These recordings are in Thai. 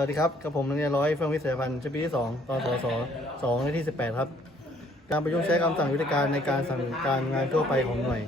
วัสดีครับกับผมนักเรียนร้อยเฟื่องวิเศษพันธ์ชั้นปีที่สองตอนสสสองในที่สิบแปดครับ การประยุกต์ใช้คำสั่งวิธีการในการสั่งการงานทั่วไปของหน่วย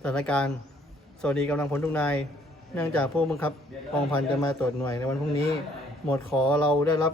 สถานการณ์ สวัสดีกำลังพลทุกนาย เนื่องจากผู้บังคับกองพันจะมาตรวจหน่วยในวันพรุ่งนี้ หมวดขอเราได้รับ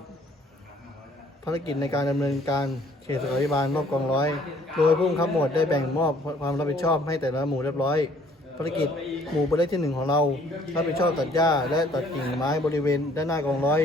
ภารกิจในการดำเนินการเขตสุขาภิบาลมอบกองร้อย โดยผู้บังคับหมวดได้แบ่งมอบความรับผิดชอบให้แต่ละหมู่เรียบร้อย ภารกิจหมู่ประเภทที่หนึ่งของเรารับผิดชอบตัดหญ้าและตัดกิ่งไม้บริเวณด้านหน้ากองร้อย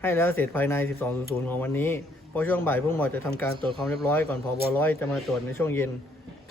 ให้แล้วเสร็จภายใน 12.00 ของวันนี้เพราะช่วงบ่ายผู้หมวดจะทำการตรวจความเรียบร้อยก่อนผบร้อยจะมาตรวจในช่วงเย็น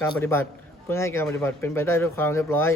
การปฏิบัติเพื่อให้การปฏิบัติเป็นไปได้ด้วยความเรียบร้อย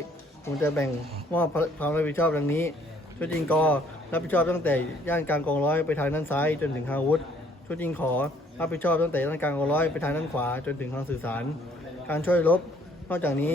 ผมจะแบ่งมอบความรับผิดชอบดังนี้ ชุดยิงกอรับผิดชอบตั้งแต่ย่านกลางกองร้อยไปทางด้านซ้ายจนถึงทางวุธชุดยิงขอรับผิดชอบตั้งแต่ด้านกลางกองร้อยไปทางด้านขวาจนถึงทางสื่อสาร การช่วยรบ นอกจากนี้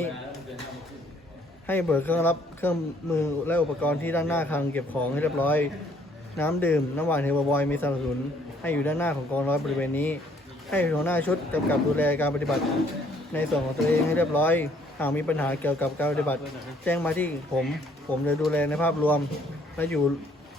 ให้เบิกเครื่องรับเครื่องมือและอุปกรณ์ที่ด้านหน้าคลังเก็บของให้เรียบร้อย น้ำดื่ม น้ำหวานเฮลบอยมีสนับสนุน ให้อยู่ด้านหน้าของกองร้อยบริเวณนี้ ให้หัวหน้าชุดกำกับดูแลการปฏิบัติ ในส่วนของตัวเองให้เรียบร้อย หากมีปัญหาเกี่ยวกับการปฏิบัติ แจ้งมาที่ผม ผมจะดูแลในภาพรวม และอยู่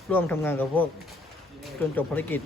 ร่วมทำงานกับพวกจนจบภารกิจ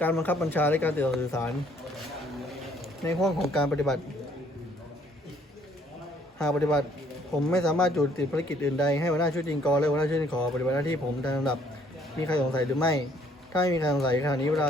การบังคับบัญชาและการติดต่อสื่อสาร ในห้องของการปฏิบัติากปฏิบัติ ผมไม่สามารถอยู่ติดภารกิจอื่นใดให้หัวหน้าชุดยิงกอและหัวหน้าชุดยิงขอปฏิบัติหน้าที่ผมตามลำดับ มีใครสงสัยหรือไม่ ถ้าไม่มีใครสงสัยขณะนี้เวลา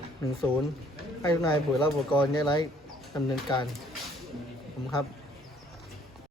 18.10 ให้ทุกนายเปิดรับอุปกรณ์แยกไร้ดำเนินการ ผมครับ